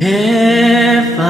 If I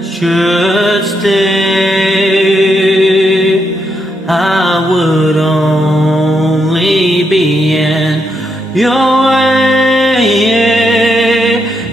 should stay, I would only be in your way.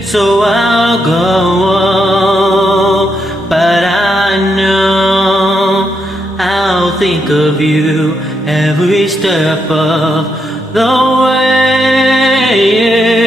So I'll go, on, but I know I'll think of you every step of the way.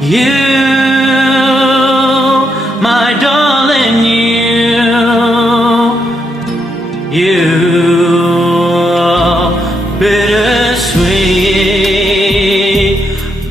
You. My darling, you, you, bittersweet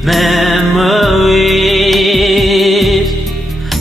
memories.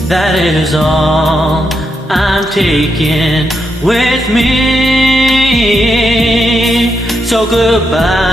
That is all I'm taking with me. So goodbye.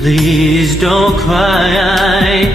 Please don't cry.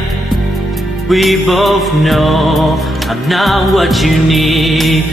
We both know I'm not what you need.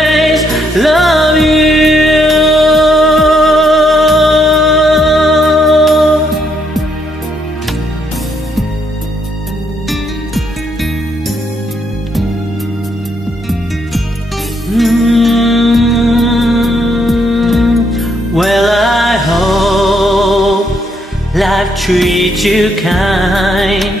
Life treats you kind.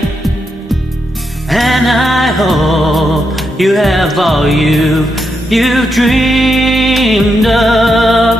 And I hope you have all you've, you've dreamed of.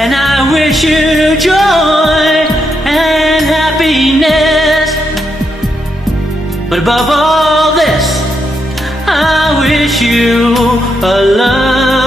And I wish you joy and happiness. But above all this, I wish you a love.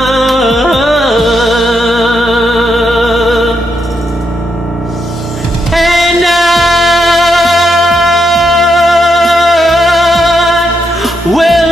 Will